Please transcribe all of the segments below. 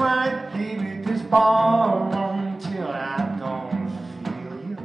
might give at this bar until I don't feel you.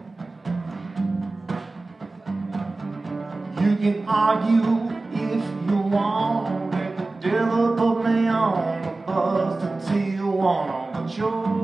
You can argue if you want, and the devil put me on the bus until you want on the show.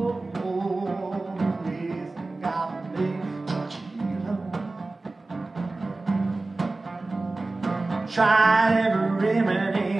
Tried every remedy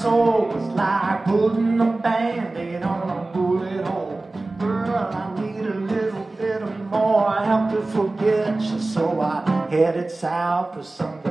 soul was like putting a band-aid on a bullet hole. Girl, I need a little bit of more I help to forget you, so I headed south for some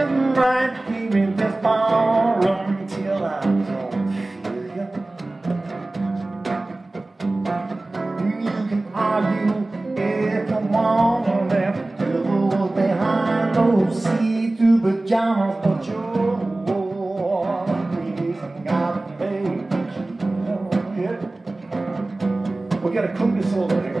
Got a conga solo here.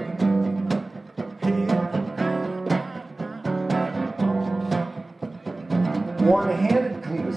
One-handed conga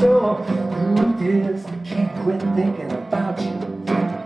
So who this? Can't quit thinking about you.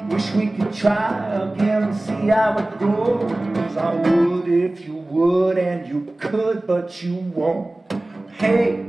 Wish we could try again and see how it goes. I would if you would and you could, but you won't. Hey,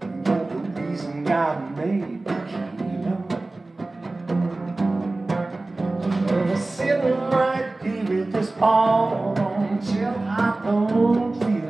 you're the reason I made. I'm sitting right here with this all until I don't feel.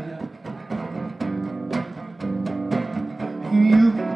You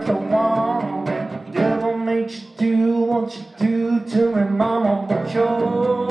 want. The devil makes you do what you do to me, mama, but you're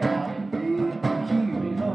got me tequila.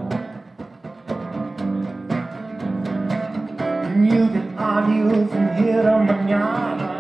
You can argue from here to manana.